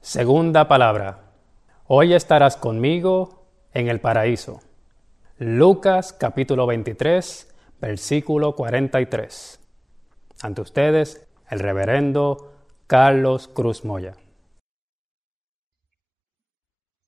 Segunda palabra. Hoy estarás conmigo en el paraíso. Lucas capítulo 23, versículo 43. Ante ustedes, el reverendo Carlos Cruz Moya.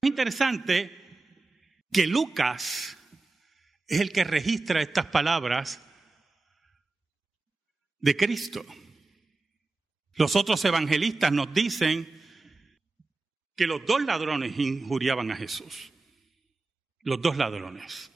Es interesante que Lucas es el que registra estas palabras de Cristo. Los otros evangelistas nos dicen que los dos ladrones injuriaban a Jesús. Los dos ladrones.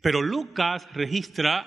Pero Lucas registra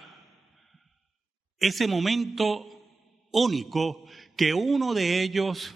ese momento único que uno de ellos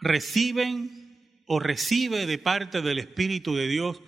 reciben o recibe de parte del Espíritu de Dios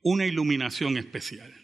una iluminación especial.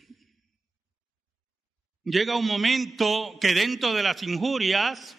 Llega un momento que dentro de las injurias,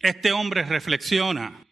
este hombre reflexiona.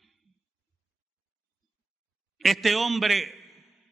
Este hombre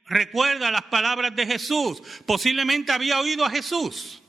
recuerda las palabras de Jesús. Posiblemente había oído a Jesús.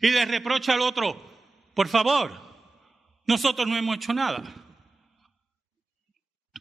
Y le reprocha al otro, por favor, nosotros no hemos hecho nada.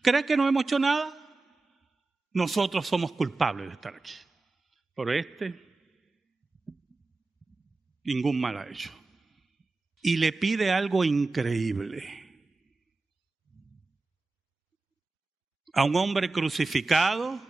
¿Crees que no hemos hecho nada? Nosotros somos culpables de estar aquí. Pero este ningún mal ha hecho. Y le pide algo increíble. A un hombre crucificado,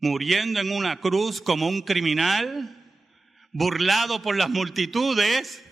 muriendo en una cruz como un criminal, burlado por las multitudes,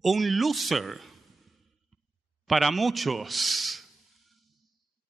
un loser para muchos,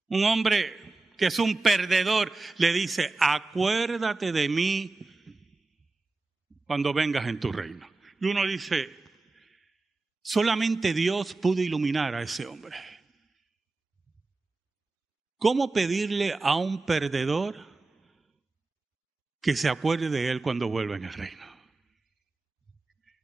un hombre que es un perdedor, le dice, acuérdate de mí cuando vengas en tu reino. Y uno dice, solamente Dios pudo iluminar a ese hombre. ¿Cómo pedirle a un perdedor que se acuerde de él cuando vuelva en el reino?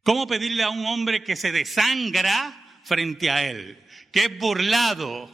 ¿Cómo pedirle a un hombre que se desangra frente a él, que es burlado,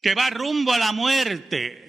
que va rumbo a la muerte,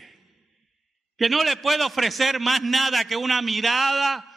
que no le puedo ofrecer más nada que una mirada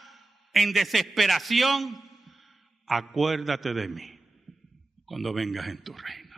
en desesperación, acuérdate de mí cuando vengas en tu reino.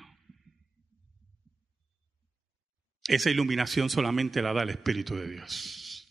Esa iluminación solamente la da el Espíritu de Dios.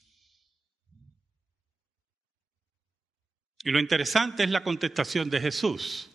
Y lo interesante es la contestación de Jesús.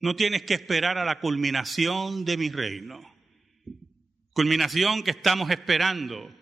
No tienes que esperar a la culminación de mi reino culminación que estamos esperando,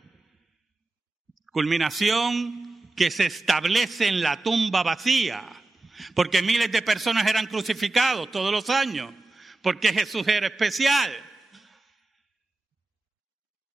culminación que se establece en la tumba vacía, porque miles de personas eran crucificados todos los años, porque Jesús era especial.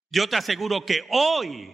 Yo te aseguro que hoy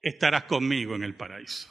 estarás conmigo en el paraíso.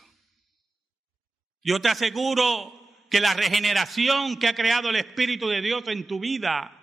Yo te aseguro que la regeneración que ha creado el Espíritu de Dios en tu vida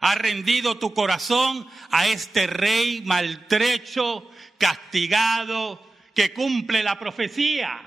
ha rendido tu corazón a este rey maltrecho, castigado, que cumple la profecía.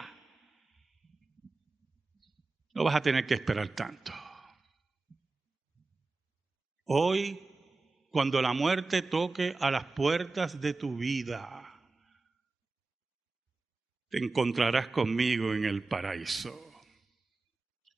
No vas a tener que esperar tanto. Hoy, cuando la muerte toque a las puertas de tu vida, te encontrarás conmigo en el paraíso.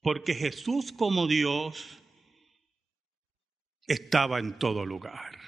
Porque Jesús como Dios estaba en todo lugar.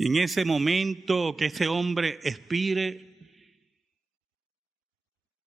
Y en ese momento que ese hombre expire,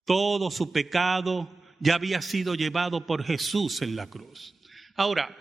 todo su pecado ya había sido llevado por Jesús en la cruz. Ahora,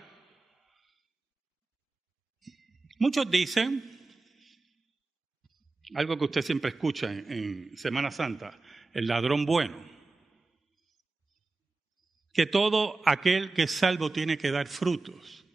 muchos dicen, algo que usted siempre escucha en, Semana Santa, el ladrón bueno que todo aquel que es salvo tiene que dar frutos.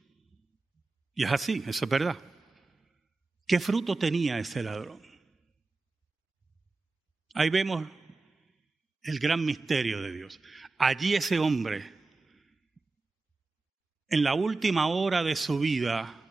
Y es así, eso es verdad. ¿Qué fruto tenía ese ladrón? Ahí vemos el gran misterio de Dios. Allí ese hombre, en la última hora de su vida,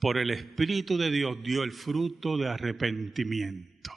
por el Espíritu de Dios dio el fruto de arrepentimiento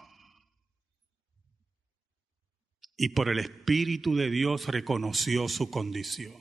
y por el Espíritu de Dios reconoció su condición.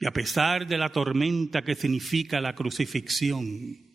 Y a pesar de la tormenta que significa la crucifixión,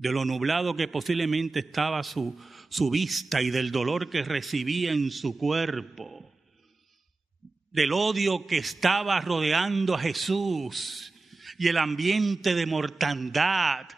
de lo nublado que posiblemente estaba su, su vista y del dolor que recibía en su cuerpo, del odio que estaba rodeando a Jesús y el ambiente de mortandad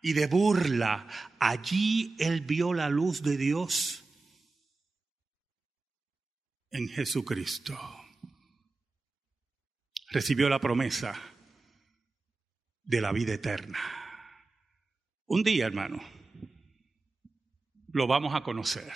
y de burla, allí él vio la luz de Dios en Jesucristo. Recibió la promesa de la vida eterna. Un día, hermano, lo vamos a conocer.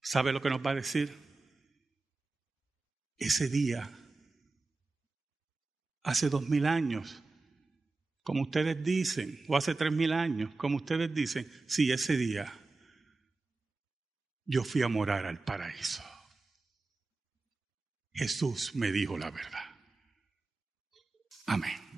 ¿Sabe lo que nos va a decir? Ese día, hace dos mil años, como ustedes dicen, o hace tres mil años, como ustedes dicen, sí, ese día yo fui a morar al paraíso. Jesús me dijo la verdad. Amén.